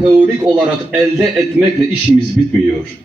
teorik olarak elde etmekle işimiz bitmiyor.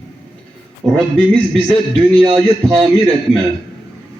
Rabbimiz bize dünyayı tamir etme,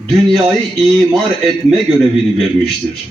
dünyayı imar etme görevini vermiştir.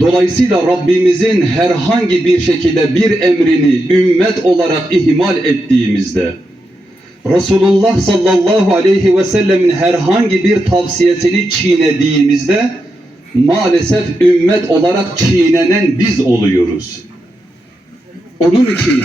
Dolayısıyla Rabbimizin herhangi bir şekilde bir emrini ümmet olarak ihmal ettiğimizde, Resulullah sallallahu aleyhi ve sellemin herhangi bir tavsiyesini çiğnediğimizde, maalesef ümmet olarak çiğnenen biz oluyoruz. Onun için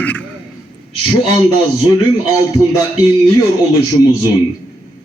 şu anda zulüm altında inliyor oluşumuzun,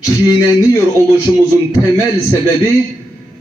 çiğneniyor oluşumuzun temel sebebi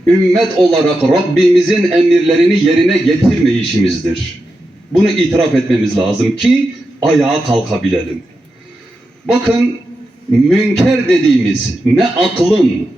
ümmet olarak Rabbimizin emirlerini yerine getirmeyişimizdir. Bunu itiraf etmemiz lazım ki ayağa kalkabilelim. Bakın münker dediğimiz ne aklın,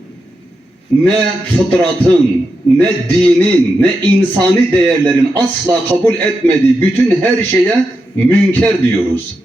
ne fıtratın, ne dinin, ne insani değerlerin asla kabul etmediği bütün her şeye münker diyoruz.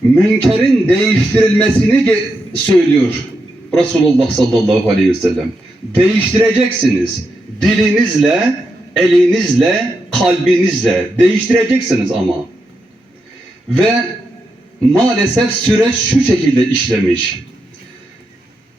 Münkerin değiştirilmesini söylüyor Resulullah sallallahu aleyhi ve sellem. Değiştireceksiniz. Dilinizle, elinizle, kalbinizle değiştireceksiniz ama. Ve maalesef süreç şu şekilde işlemiş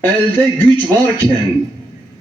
elde güç varken,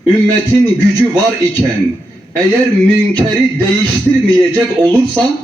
ümmetin gücü var iken, eğer münkeri değiştirmeyecek olursa,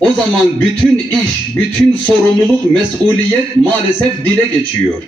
o zaman bütün iş, bütün sorumluluk, mesuliyet maalesef dile geçiyor.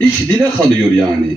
İş dile kalıyor yani.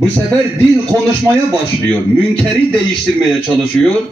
Bu sefer dil konuşmaya başlıyor. Münkeri değiştirmeye çalışıyor.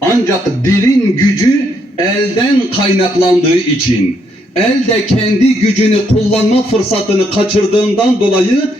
Ancak dilin gücü elden kaynaklandığı için, elde kendi gücünü kullanma fırsatını kaçırdığından dolayı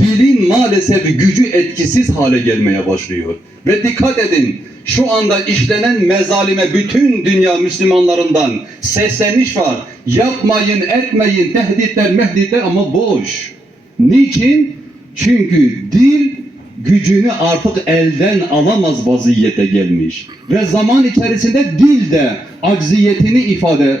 dilin maalesef gücü etkisiz hale gelmeye başlıyor. Ve dikkat edin, şu anda işlenen mezalime bütün dünya Müslümanlarından sesleniş var. Yapmayın, etmeyin, tehditler, mehditler ama boş. Niçin? Çünkü dil gücünü artık elden alamaz vaziyete gelmiş. Ve zaman içerisinde dil de acziyetini ifade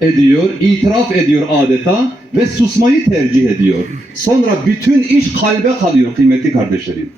ediyor, itiraf ediyor adeta ve susmayı tercih ediyor. Sonra bütün iş kalbe kalıyor kıymetli kardeşlerim.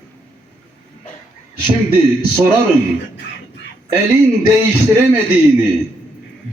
Şimdi sorarım, elin değiştiremediğini,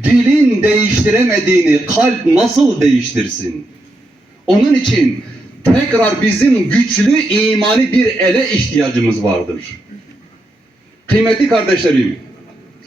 dilin değiştiremediğini kalp nasıl değiştirsin? Onun için tekrar bizim güçlü imani bir ele ihtiyacımız vardır. Kıymetli kardeşlerim,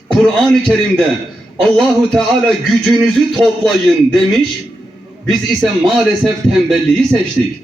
Kur'an-ı Kerim'de Allahu Teala gücünüzü toplayın demiş. Biz ise maalesef tembelliği seçtik.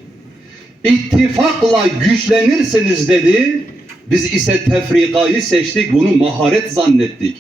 İttifakla güçlenirsiniz dedi. Biz ise tefrikayı seçtik. Bunu maharet zannettik.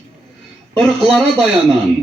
Irklara dayanan,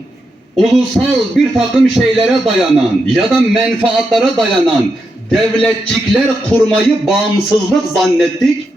ulusal bir takım şeylere dayanan ya da menfaatlara dayanan devletçikler kurmayı bağımsızlık zannettik.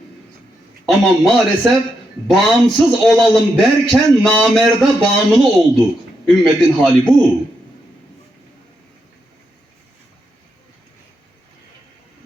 Ama maalesef bağımsız olalım derken namerde bağımlı olduk. Ümmetin hali bu.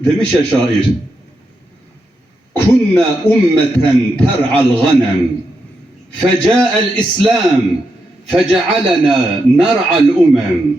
Demiş ya şair. Kunna ummeten ter'al ghanem feca'el islam fece'alena nar'al umem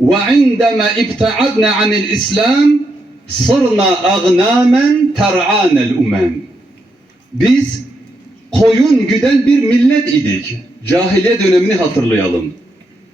ve indema ibta'adna anil islam sırna agnamen ter'anel umem biz koyun güden bir millet idik. Cahiliye dönemini hatırlayalım.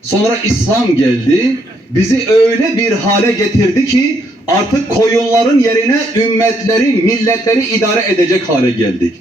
Sonra İslam geldi. Bizi öyle bir hale getirdi ki artık koyunların yerine ümmetleri, milletleri idare edecek hale geldik.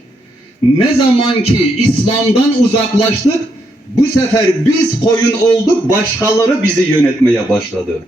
Ne zaman ki İslam'dan uzaklaştık, bu sefer biz koyun olduk, başkaları bizi yönetmeye başladı.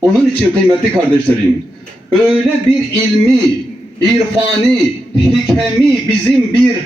Onun için kıymetli kardeşlerim, öyle bir ilmi, irfani, hikemi bizim bir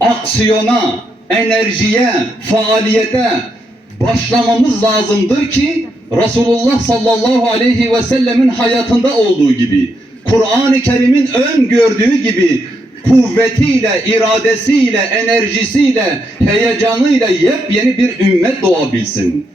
aksiyona, enerjiye, faaliyete başlamamız lazımdır ki Resulullah sallallahu aleyhi ve sellemin hayatında olduğu gibi, Kur'an-ı Kerim'in öngördüğü gibi kuvvetiyle, iradesiyle, enerjisiyle, heyecanıyla yepyeni bir ümmet doğabilsin.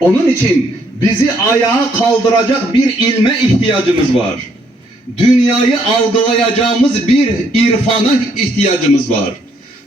Onun için bizi ayağa kaldıracak bir ilme ihtiyacımız var. Dünyayı algılayacağımız bir irfana ihtiyacımız var.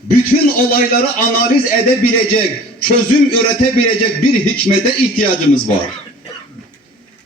Bütün olayları analiz edebilecek, çözüm üretebilecek bir hikmete ihtiyacımız var.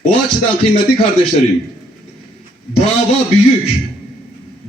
O açıdan kıymetli kardeşlerim, dava büyük,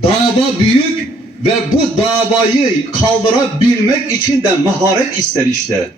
dava büyük ve bu davayı kaldırabilmek için de maharet ister işte.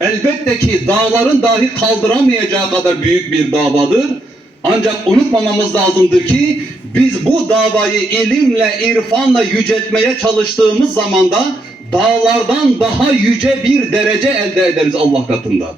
elbette ki dağların dahi kaldıramayacağı kadar büyük bir davadır. Ancak unutmamamız lazımdır ki biz bu davayı ilimle, irfanla yüceltmeye çalıştığımız zamanda dağlardan daha yüce bir derece elde ederiz Allah katında.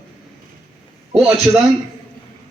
O açıdan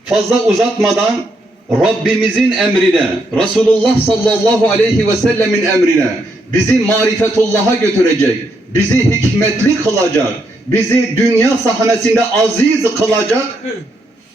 fazla uzatmadan Rabbimizin emrine, Resulullah sallallahu aleyhi ve sellemin emrine, bizi marifetullah'a götürecek, bizi hikmetli kılacak, bizi dünya sahnesinde aziz kılacak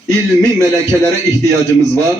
ilmi melekelere ihtiyacımız var.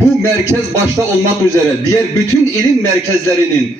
Bu merkez başta olmak üzere diğer bütün ilim merkezlerinin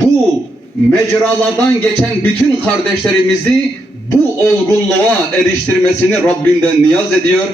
bu mecralardan geçen bütün kardeşlerimizi bu olgunluğa eriştirmesini Rabbimden niyaz ediyor.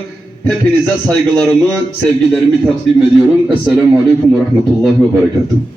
Hepinize saygılarımı, sevgilerimi takdim ediyorum. Esselamu Aleyküm ve Rahmetullahi ve Berekatuhu.